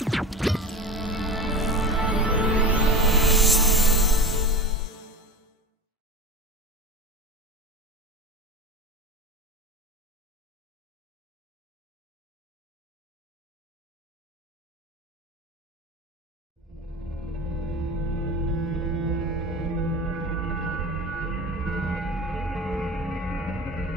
Yeah.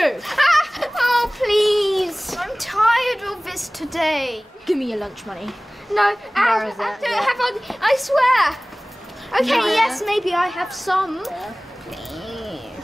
Boo! oh, please. I'm tired of this today. Give me your lunch money. No, I, Where is I it? don't Yeah. have any. I swear. Okay, No. yes, maybe I have some. Please.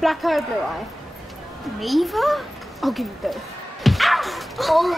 Black eye, blue eye. Neither? I'll give you both. Oh.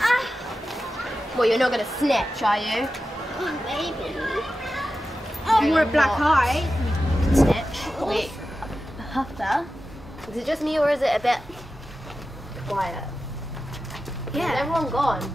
Ah. Well, you're not gonna snitch, are you? Maybe. Oh, you're a black eye. Snitch. Wait. Huffer. Is it just me or is it a bit quiet? Yeah. Is everyone gone?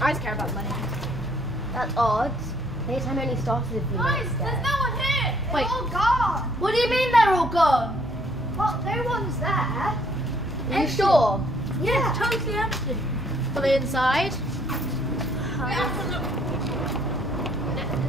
I just care about money. That's odd. Daytime only started a few minutes no one here. Wait. all gone. What do you mean they're all gone? Well, no one's there. Are you sure? Yeah, totally empty. They inside?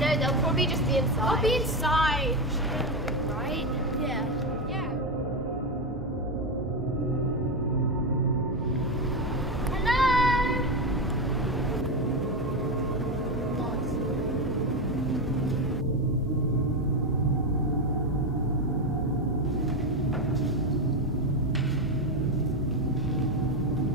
No, they'll probably just be inside. I'll be inside.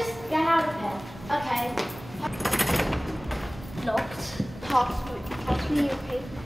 Just get out of here. Okay. Locked. Pass me, pass me your paper.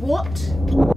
What?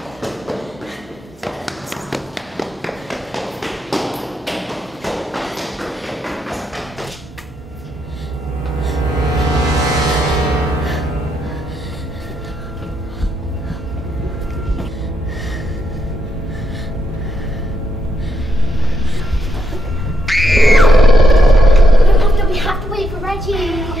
Wait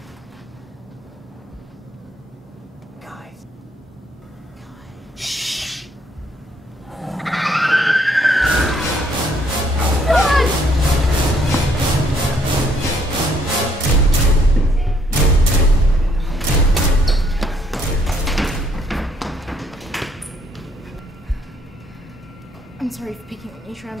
sorry for picking on you, Shrimp.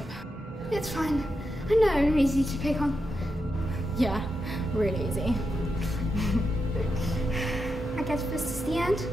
It's fine. I know I'm easy to pick on. Yeah, really easy. I guess this is the end.